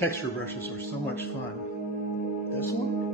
Texture brushes are so much fun. This one?